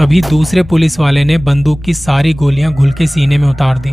तभी दूसरे पुलिस वाले ने बंदूक की सारी गोलियाँ घुल के सीने में उतार दी।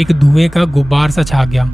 एक धुएँ का गुब्बार सा छा गया।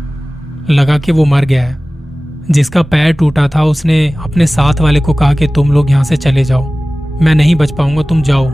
लगा कि वो मर गया है। जिसका पैर टूटा था, उसने अपने साथ वाले को कहा कि तुम लोग यहाँ से चले जाओ। मैं नहीं बच पाऊँगा, तुम जाओ।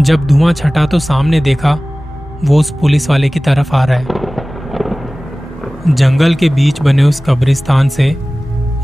जब धुआँ छटा तो सामने देखा, वो उस पुलिस वाले की तरफ़ आ रहा है। जंगल के बीच बने उस कब्रिस्तान से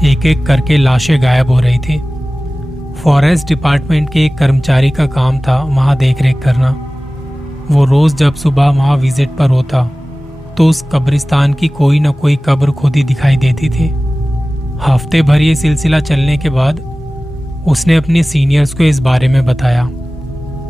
एक एक करके लाशें गायब हो रही थी। फॉरेस्ट डिपार्टमेंट के एक कर्मचारी का काम था वहाँ देख रेख करना। वो रोज जब सुबह वहाँ विज़िट पर होता तो उस कब्रिस्तान की कोई ना कोई कब्र खुद ही दिखाई देती थी। हफ़्ते भर ये सिलसिला चलने के बाद उसने अपने सीनियर्स को इस बारे में बताया।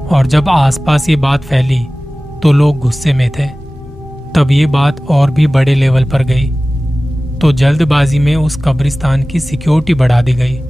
और जब आसपास ये बात फैली तो लोग गुस्से में थे। तब ये बात और भी बड़े लेवल पर गई। तो जल्दबाजी में उस कब्रिस्तान की सिक्योरिटी बढ़ा दी गई।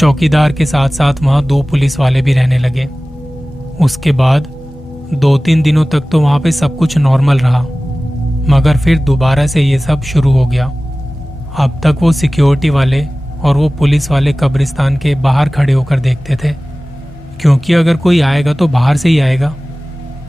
चौकीदार के साथ साथ वहाँ दो पुलिस वाले भी रहने लगे। उसके बाद दो तीन दिनों तक तो वहाँ पे सब कुछ नॉर्मल रहा, मगर फिर दोबारा से ये सब शुरू हो गया। अब तक वो सिक्योरिटी वाले और वो पुलिस वाले कब्रिस्तान के बाहर खड़े होकर देखते थे, क्योंकि अगर कोई आएगा तो बाहर से ही आएगा।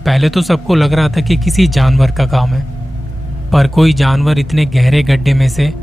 पहले तो सबको लग रहा था कि किसी जानवर का काम है, पर कोई जानवर इतने गहरे गड्ढे में से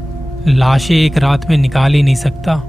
लाशें एक रात में निकाल ही नहीं सकता।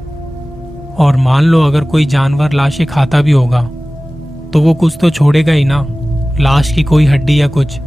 और मान लो अगर कोई जानवर लाशें खाता भी होगा तो वो कुछ तो छोड़ेगा ही ना, लाश की कोई हड्डी या कुछ।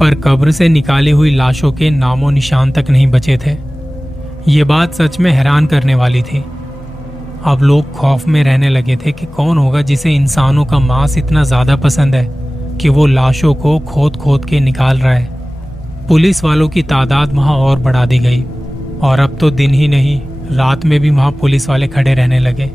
पर कब्र से निकाली हुई लाशों के नामो निशान तक नहीं बचे थे। ये बात सच में हैरान करने वाली थी। अब लोग खौफ में रहने लगे थे कि कौन होगा जिसे इंसानों का मांस इतना ज़्यादा पसंद है कि वो लाशों को खोद खोद के निकाल रहा है। पुलिस वालों की तादाद वहाँ और बढ़ा दी गई, और अब तो दिन ही नहीं रात में भी वहाँ पुलिस वाले खड़े रहने लगे।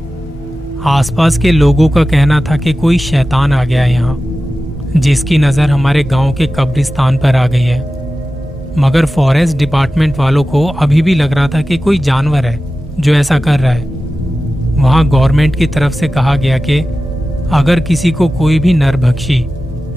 आसपास के लोगों का कहना था कि कोई शैतान आ गया यहाँ, जिसकी नज़र हमारे गाँव के कब्रिस्तान पर आ गई है। मगर फॉरेस्ट डिपार्टमेंट वालों को अभी भी लग रहा था कि कोई जानवर है जो ऐसा कर रहा है। वहाँ गवर्नमेंट की तरफ़ से कहा गया कि अगर किसी को कोई भी नरभक्षी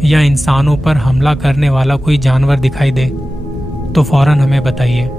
या इंसानों पर हमला करने वाला कोई जानवर दिखाई दे तो फ़ौरन हमें बताइए।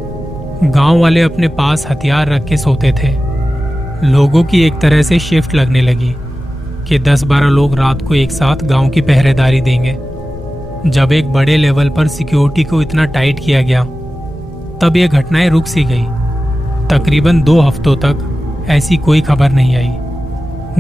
गाँव वाले अपने पास हथियार रख के सोते थे। लोगों की एक तरह से शिफ्ट लगने लगी कि 10-12 लोग रात को एक साथ गाँव की पहरेदारी देंगे। जब एक बड़े लेवल पर सिक्योरिटी को इतना टाइट किया गया, तब ये घटनाएँ रुक सी गई। तकरीबन दो हफ्तों तक ऐसी कोई खबर नहीं आई।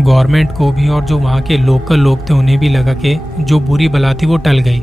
गवर्नमेंट को भी और जो वहाँ के लोकल लोग थे, उन्हें भी लगा कि जो बुरी बला थी वो टल गई।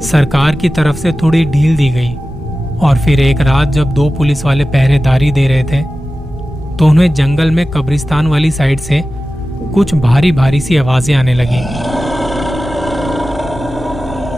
सरकार की तरफ़ से थोड़ी ढील दी गई। और फिर एक रात जब दो पुलिस वाले पहरेदारी दे रहे थे तो उन्हें जंगल में कब्रिस्तान वाली साइड से कुछ भारी भारी सी आवाज़ें आने लगी।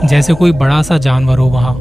जैसे कोई बड़ा सा जानवर हो वहाँ,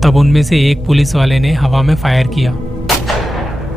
तब उनमें से एक पुलिस वाले ने हवा में फायर किया।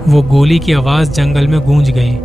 वो गोली की आवाज़ जंगल में गूंज गई,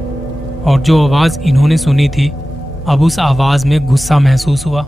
और जो आवाज़ इन्होंने सुनी थी, अब उस आवाज़ में गुस्सा महसूस हुआ।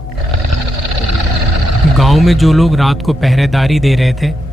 गाँव में जो लोग रात को पहरेदारी दे रहे थे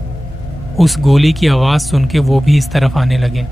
उस गोली की आवाज़ सुन के वो भी इस तरफ़ आने लगे।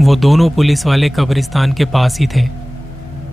वो दोनों पुलिस वाले कब्रिस्तान के पास ही थे।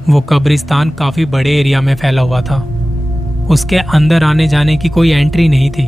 वो कब्रिस्तान काफ़ी बड़े एरिया में फैला हुआ था। उसके अंदर आने जाने की कोई एंट्री नहीं थी।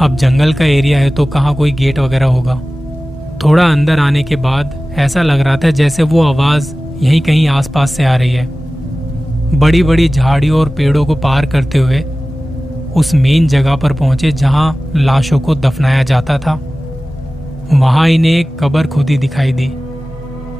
अब जंगल का एरिया है तो कहाँ कोई गेट वगैरह होगा? थोड़ा अंदर आने के बाद ऐसा लग रहा था जैसे वो आवाज़ यहीं कहीं आसपास से आ रही है। बड़ी बड़ी झाड़ियों और पेड़ों को पार करते हुए उस मेन जगह पर पहुँचे जहाँ लाशों को दफनाया जाता था। वहाँ इन्हें एक कब्र खोदी दिखाई दी,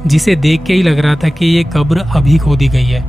जिसे देख के ही लग रहा था कि ये कब्र अभी खोदी गई है,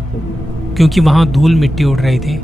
क्योंकि वहाँ धूल मिट्टी उड़ रही थी।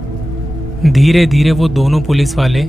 धीरे धीरे वो दोनों पुलिस वाले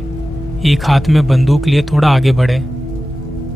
एक हाथ में बंदूक लिए थोड़ा आगे बढ़े।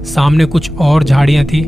सामने कुछ और झाड़ियाँ थी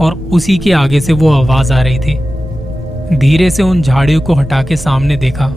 और उसी के आगे से वो आवाज़ आ रही थी। धीरे से उन झाड़ियों को हटा के सामने देखा।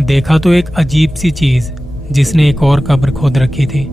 देखा तो एक अजीब सी चीज़ जिसने एक और कब्र खोद रखी थी।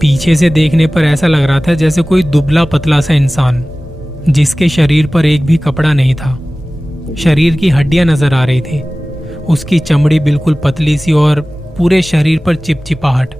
पीछे से देखने पर ऐसा लग रहा था जैसे कोई दुबला पतला सा इंसान, जिसके शरीर पर एक भी कपड़ा नहीं था। शरीर की हड्डियाँ नज़र आ रही थी। उसकी चमड़ी बिल्कुल पतली सी और पूरे शरीर पर चिपचिपाहट।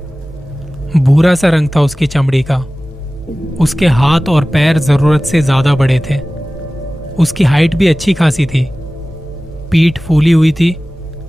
भूरा सा रंग था उसकी चमड़ी का। उसके हाथ और पैर ज़रूरत से ज़्यादा बड़े थे। उसकी हाइट भी अच्छी खासी थी। पीठ फूली हुई थी।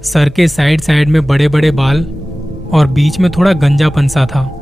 सर के साइड साइड में बड़े बड़े बाल और बीच में थोड़ा गंजापन सा था।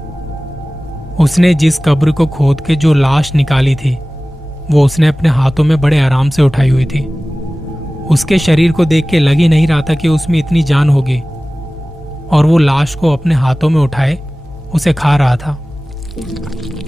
उसने जिस कब्र को खोद के जो लाश निकाली थी, वो उसने अपने हाथों में बड़े आराम से उठाई हुई थी। उसके शरीर को देख के लग ही नहीं रहा था कि उसमें इतनी जान होगी। और वो लाश को अपने हाथों में उठाए, उसे खा रहा था।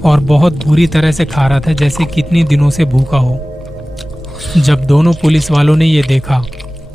और बहुत बुरी तरह से खा रहा था, जैसे कितने दिनों से भूखा हो। जब दोनों पुलिस वालों ने ये देखा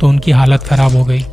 तो उनकी हालत खराब हो गई।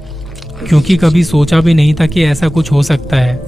क्योंकि कभी सोचा भी नहीं था कि ऐसा कुछ हो सकता है।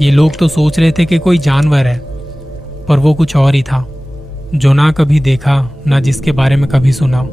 ये लोग तो सोच रहे थे कि कोई जानवर है, पर वो कुछ और ही था, जो ना कभी देखा, ना जिसके बारे में कभी सुना।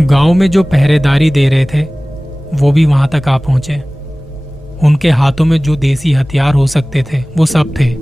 गाँव में जो पहरेदारी दे रहे थे, वो भी वहाँ तक आ पहुँचे। उनके हाथों में जो देसी हथियार हो सकते थे, वो सब थे।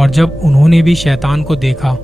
और जब उन्होंने भी शैतान को देखा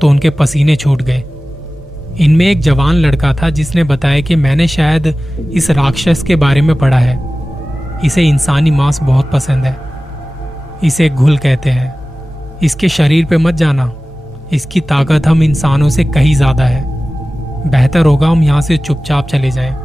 तो उनके पसीने छूट गए। इनमें एक जवान लड़का था जिसने बताया कि मैंने शायद इस राक्षस के बारे में पढ़ा है। इसे इंसानी मांस बहुत पसंद है। इसे घुल कहते हैं। इसके शरीर पे मत जाना। इसकी ताकत हम इंसानों से कहीं ज़्यादा है। बेहतर होगा हम यहाँ से चुपचाप चले जाएँ।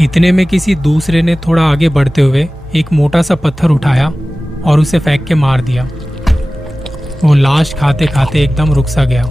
इतने में किसी दूसरे ने थोड़ा आगे बढ़ते हुए एक मोटा सा पत्थर उठाया और उसे फेंक के मार दिया। वो लाश खाते खाते एकदम रुक सा गया।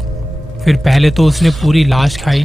फिर पहले तो उसने पूरी लाश खाई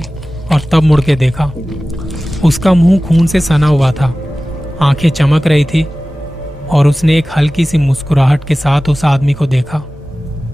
और तब मुड़ के देखा। उसका मुँह खून से सना हुआ था। आँखें चमक रही थी और उसने एक हल्की सी मुस्कुराहट के साथ उस आदमी को देखा।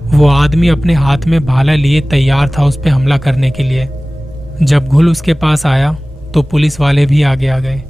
वो आदमी अपने हाथ में भाला लिए तैयार था उस पर हमला करने के लिए। जब घुल उसके पास आया तो पुलिस वाले भी आगे आ गए।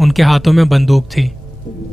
उनके हाथों में बंदूक थी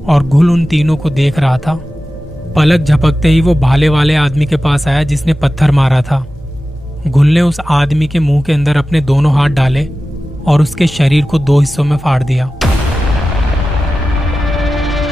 और घुल उन तीनों को देख रहा था। पलक झपकते ही वो भाले वाले आदमी के पास आया जिसने पत्थर मारा था। गुल ने उस आदमी के मुँह के अंदर अपने दोनों हाथ डाले और उसके शरीर को दो हिस्सों में फाड़ दिया।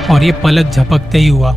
और ये पलक झपकते ही हुआ।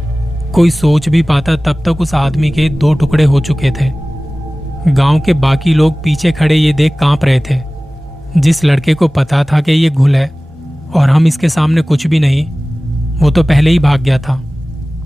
कोई सोच भी पाता तब तक उस आदमी के दो टुकड़े हो चुके थे। गाँव के बाकी लोग पीछे खड़े ये देख काँप रहे थे। जिस लड़के को पता था कि ये घुल है और हम इसके सामने कुछ भी नहीं, वो तो पहले ही भाग गया था।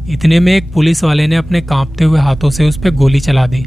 इतने में एक पुलिस वाले ने अपने कांपते हुए हाथों से उस पर गोली चला दी।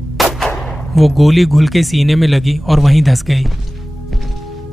वो गोली घुल के सीने में लगी और वहीं धस गई।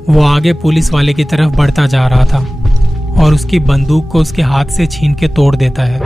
वो आगे पुलिस वाले की तरफ़ बढ़ता जा रहा था और उसकी बंदूक को उसके हाथ से छीन के तोड़ देता है।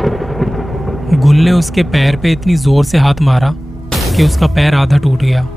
गुल ने उसके पैर पे इतनी ज़ोर से हाथ मारा कि उसका पैर आधा टूट गया।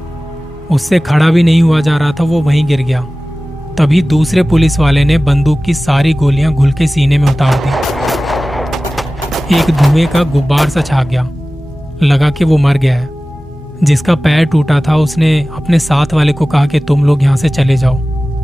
उससे खड़ा भी नहीं हुआ जा रहा था, वो वहीं गिर गया। तभी दूसरे पुलिस वाले ने बंदूक की सारी गोलियाँ घुल के सीने में उतार दी। एक धुएँ का गुब्बार सा छा गया। लगा कि वो मर गया है। जिसका पैर टूटा था, उसने अपने साथ वाले को कहा कि तुम लोग यहाँ से चले जाओ।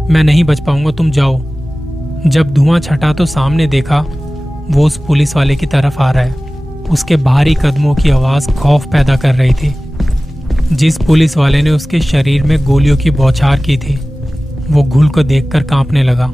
मैं नहीं बच पाऊँगा, तुम जाओ। जब धुआँ छटा तो सामने देखा, वो उस पुलिस वाले की तरफ़ आ रहा है। उसके भारी कदमों की आवाज़ खौफ पैदा कर रही थी। जिस पुलिस वाले ने उसके शरीर में गोलियों की बौछार की थी, वो घुल को देखकर कांपने लगा।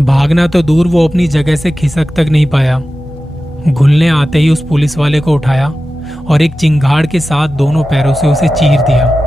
भागना तो दूर, वो अपनी जगह से खिसक तक नहीं पाया। घुलने आते ही उस पुलिस वाले को उठाया। और एक चिंगाड़ के साथ दोनों पैरों से उसे चीर दिया।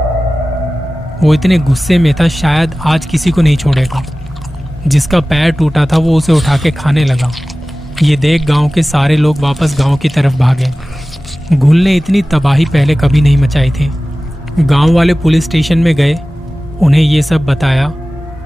वो इतने गुस्से में था, शायद आज किसी को नहीं छोड़ेगा। जिसका पैर टूटा था, वो उसे उठा के खाने लगा। ये देख गाँव के सारे लोग वापस गाँव की तरफ़ भागे। घुल ने इतनी तबाही पहले कभी नहीं मचाई थी। गाँव वाले पुलिस स्टेशन में गए, उन्हें ये सब बताया,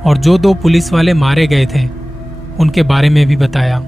और जो दो पुलिस वाले मारे गए थे, उनके बारे में भी बताया।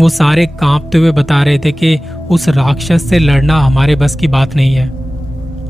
वो सारे कांपते हुए बता रहे थे कि उस राक्षस से लड़ना हमारे बस की बात नहीं है।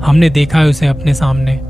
हमने देखा है उसे अपने सामने।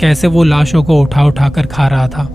कैसे वो लाशों को उठा उठा कर खा रहा था।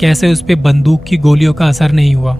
कैसे उस पर बंदूक की गोलियों का असर नहीं हुआ।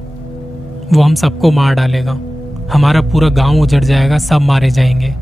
वो हम सबको मार डालेगा। हमारा पूरा गाँव उजड़ जाएगा, सब मारे जाएँगे।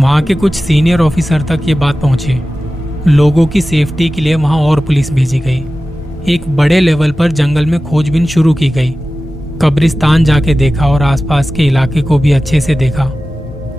वहाँ के कुछ सीनियर ऑफिसर तक ये बात पहुँची। लोगों की सेफ्टी के लिए वहाँ और पुलिस भेजी गई। एक बड़े लेवल पर जंगल में खोजबीन शुरू की गई। कब्रिस्तान जाके देखा और आसपास के इलाके को भी अच्छे से देखा,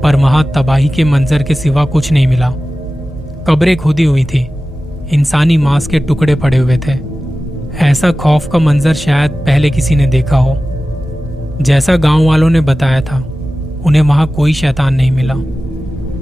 पर वहाँ तबाही के मंजर के सिवा कुछ नहीं मिला। कब्रें खुदी हुई थी। इंसानी मांस के टुकड़े पड़े हुए थे। ऐसा खौफ का मंजर शायद पहले किसी ने देखा हो। जैसा गाँव वालों ने बताया था, उन्हें वहाँ कोई शैतान नहीं मिला।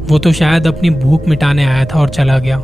वो तो शायद अपनी भूख मिटाने आया था और चला गया।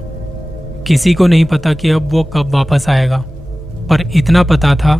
किसी को नहीं पता कि अब वो कब वापस आएगा, पर इतना पता था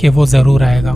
कि वो ज़रूर आएगा।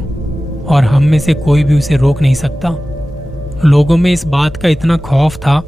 और हम में से कोई भी उसे रोक नहीं सकता। लोगों में इस बात का इतना खौफ था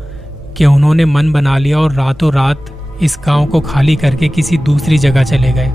कि उन्होंने मन बना लिया और रातों रात इस गाँव को खाली करके किसी दूसरी जगह चले गए।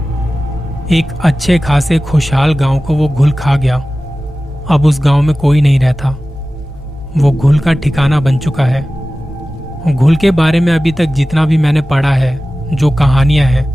एक अच्छे खासे खुशहाल गाँव को वो घुल खा गया। अब उस गाँव में कोई नहीं रहता। वो घुल का ठिकाना बन चुका है। घुल के बारे में अभी तक जितना भी मैंने पढ़ा है, जो कहानियाँ हैं,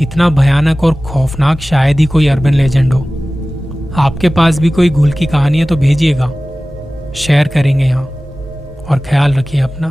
इतना भयानक और खौफनाक शायद ही कोई अर्बन लेजेंड हो। आपके पास भी कोई घुल की कहानी है तो भेजिएगा। शेयर करेंगे यहाँ और ख्याल रखिए अपना।